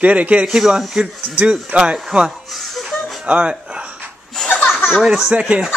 Get it, get it, keep going. Good, do. Alright, come on. Alright. Wait a second.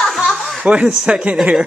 Wait a second here.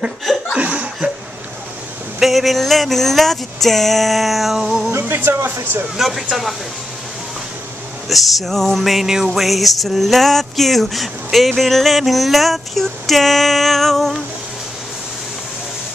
Baby, let me love you down. No pics on my face, sir. No pics on my face. There's so many ways to love you. Baby, let me love you down.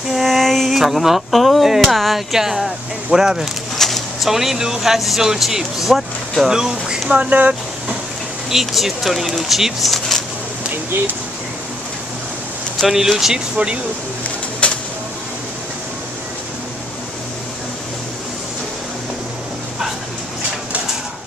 Yay. Talking about, oh Hey. my god. What happened? Tony Lu has his own chips. What the? Luke, Mother. eat your Tony Lu chips and get Tony Lu chips for you.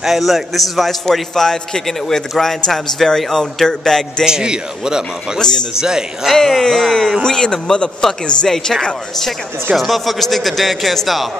Hey, look, this is Vice 45 kicking it with Grind Time's very own Dirtbag Dan. Chia, what up, motherfucker? What's- We in the Zay. Ah, hey, ha, ha. we in the motherfucking Zay. Check out, check out. Let's go. These motherfuckers think that Dan can't style.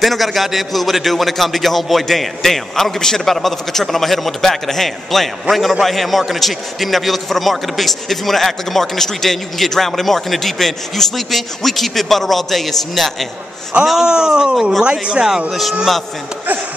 They don't got a goddamn clue what to do when it come to your homeboy Dan. Damn, I don't give a shit about a motherfucker tripping. I'ma hit him with the back of the hand. Blam. Ring on the right hand, mark on the cheek. Demon, if you're looking for the mark of the beast. If you wanna act like a mark in the street, then you can get drowned with a mark in the deep end. You sleeping? We keep it butter all day. It's nothing. Oh, lights out. English muffin.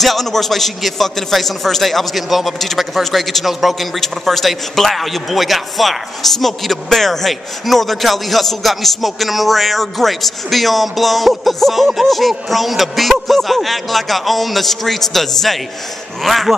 Dealt in the worst way she can get fucked in the face on the first date. I was getting blown by a teacher back in first grade. Get your nose broken, reach for the first date. Blow, your boy got fire. Smokey the bear hate. Northern Cali hustle got me smoking them rare grapes. Beyond blown with the zone, the cheap prone to beef. Cause I act like I own the streets, the Zay. Wow.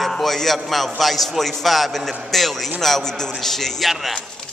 That boy Yuck Mouth Vice 45 in the building. You know how we do this shit. Yada.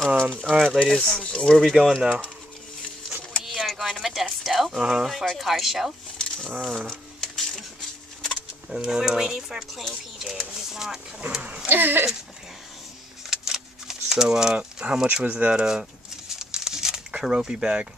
Um, alright, ladies, where are we going now? We are going to Modesto Uh-huh. for a car show. Uh, and then, We're uh, waiting for a plain PJ and he's not coming up here. so, uh, how much was that, uh, Karopi bag?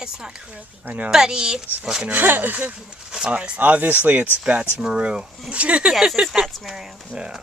It's not Karobi. I know. Buddy. It's fucking around. It's Uh, obviously, it's Bats Maru. yes, it's Bats Maru. Yeah.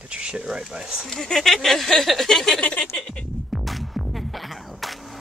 Get your shit right, Vice.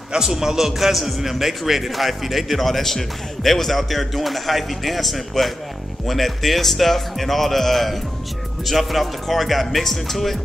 That's what my little cousins and them, they created hyphy. They did all that shit. They was out there doing the hyphy dancing, but when that thin stuff and all the uh, jumping off the car got mixed into it,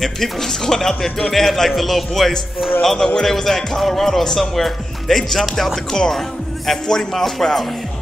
and people was going out there doing, they had like the little boys, I don't know where they was at, Colorado or somewhere, they jumped out the car at 40 miles per hour.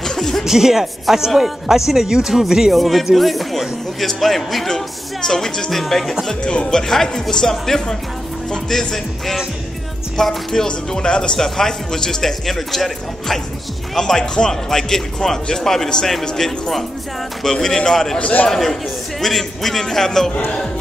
yeah, I wait. I seen a YouTube video of Who gets dude. blamed for it? Who gets blamed? We do. So we just didn't make it look good. But hyphy was something different from thizzing and popping pills and doing the other stuff. Hyphy was just that energetic. I'm hyphy. I'm like crunk, like getting crunk. It's probably the same as getting crunk. But we didn't know how to define it. We didn't we didn't have no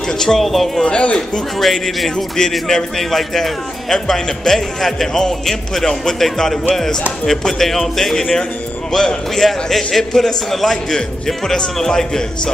control over who created it and who did it and everything like that. Everybody in the Bay had their own input on what they thought it was and put their own thing in there. But we had it, it put us in the light good. It put us in the light good. So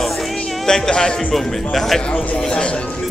thank the hyphy movement. The hyphy movement was there.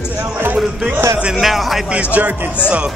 With his big cousin, now hyphy's jerking. So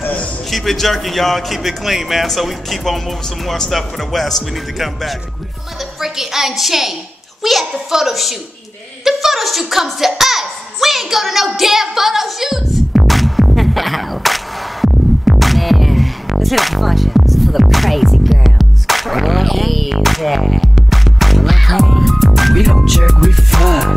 keep it jerking, y'all. Keep it clean, man. So we keep on moving some more stuff for the West. We need to come back. Motherfucking Unchained. We at the photo shoot. The photo shoot comes to us. We ain't go to no damn photo shoots.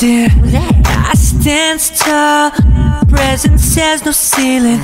Building. I stand tall. Presence has no ceiling,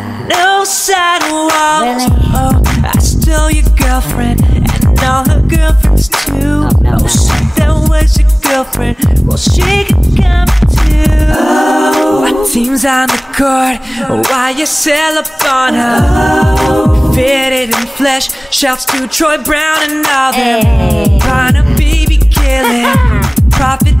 no sidewalls. Oh, I stole your girlfriend and all her girlfriends too. Oh, shit, that was your girlfriend. Well, she could come too. Oh, my team's on the court. Why you sell up on her? Oh. Fitted in flesh. Shouts to Troy Brown and all them. Barnaby be killing. Prophet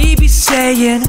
T be saying.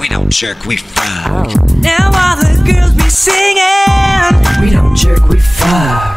We don't jerk, we fuck. Now all the girls be singing. We don't jerk, we fuck.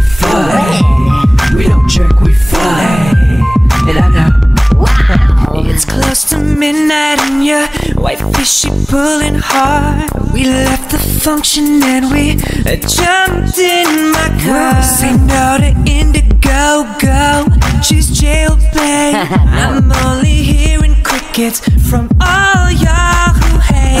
We left the function and we jumped in my car. Say no to Indigo, go. She's jailbait. I'm only hearing crickets from all y'all who hate.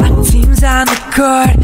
My team's on the court.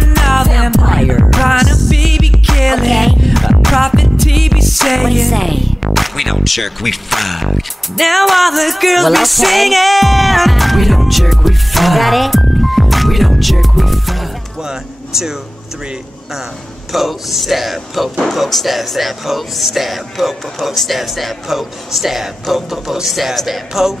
Jerk, we fuck. Now all the girls Well, be okay. singing. We don't jerk, we fuck. Got it? We don't jerk, we fuck. One, two, three, uh. Poke, stab, poke, poke, stab, stab, poke, stab, poke, poke, poke, stab, stab, poke, stab, poke, poke, poke, stab, stab, poke,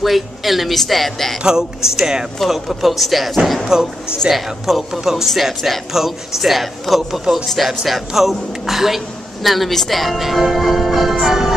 Wait, and let me stab that. poke, stab, poke, poke, poke, stab, stab, poke, stab, poke, poke, poke, stab, stab, poke, stab, poke, poke, poke, stab, stab, poke. Wait, now let me stab that.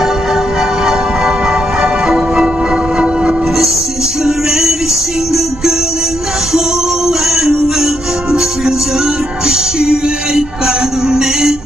This for every single girl in the whole wide world who feels unappreciated by the man.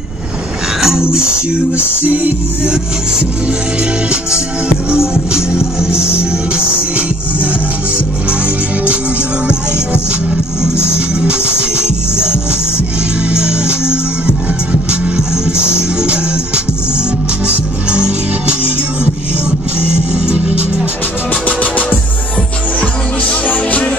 I wish you were single,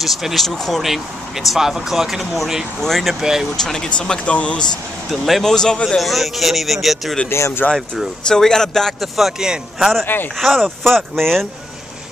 just finished recording. It's 5 o'clock in the morning. We're in the bay. We're trying to get some McDonald's. The limo's over there. Literally can't even get through the damn drive-through. So we gotta back the fuck in. How the Hey. how the fuck, man?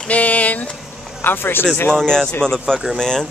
Man, I'm fresh Look at this long ass Look motherfucker, man.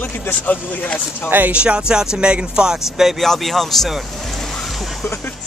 Look at this ugly ass Italian. Hey, shouts out to Megan Fox, baby. I'll be home soon.